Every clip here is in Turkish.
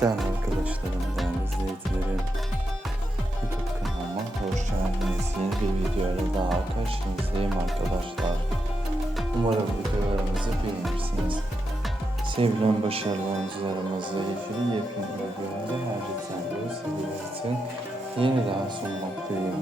Değerli izleyicilerim, YouTube kanalıma hoş geldiniz. Yeni bir videoyla daha karşınızdayım arkadaşlar. Umarım videolarımızı beğenirsiniz. Sevilen başarılı oyuncularımızı yepyeni yepyeni her geçen gün sizler için yeniden sunmaktayım.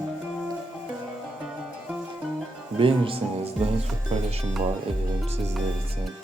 Beğenirseniz daha çok paylaşım var edelim sizler için.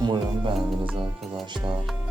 Umarım beğendiniz arkadaşlar.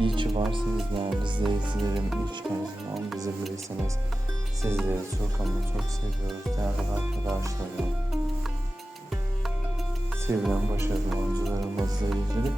İyi ki varsınız. İyi ki her zaman bizi bilirsiniz. Sizleri çok ama çok seviyoruz değerli arkadaşlarım. Sevilen başarılı oyuncularımızla ilgili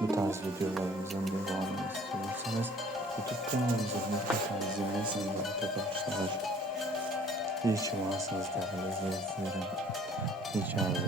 bu tarz videolarımızın devamını istiyorsanız YouTube kanalımıza mutlaka izlemesiniz arkadaşlar. İyi ki varsınız değerli izleyicilerim.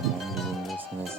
Zaman bizimlesiniz.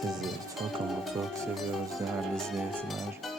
Sizleri çok ama çok seviyoruz değerli izleyiciler.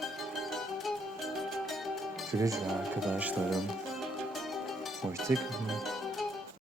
Güle arkadaşlarım. Hoşçakalın.